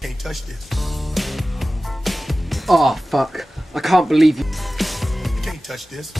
Can't touch this. Oh, fuck. I can't believe you. You can't touch this.